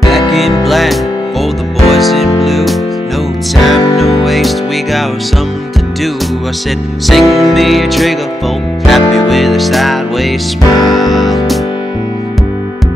Back in black for the boys in blue. No time to waste, we got something to do. I said, sing me a trigger folk, happy with a sideways smile.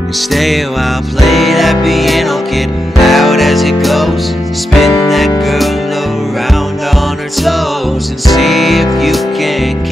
And stay a while, play that piano, get loud as it goes. Spin that girl around on her toes and see if you can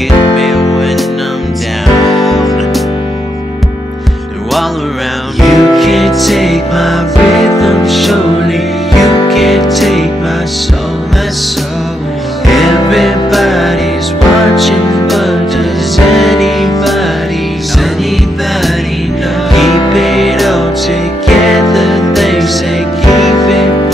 all around. You can't take my rhythm, surely.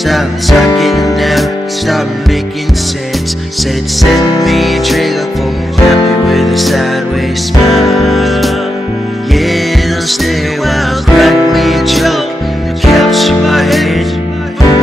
Stop talking now. Stop making sense. Said send me a trailer for me happy with a sideways smile. Yeah, I'll stay a while, crack me a joke And capture my head.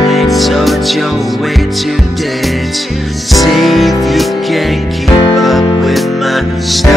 Make so it's your way to dance. See if you can keep up with my style.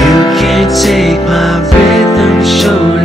You can't take my rhythm, show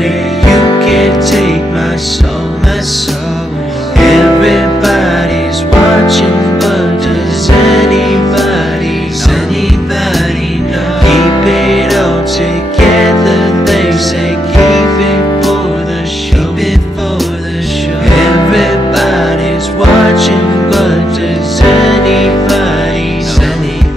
take my soul.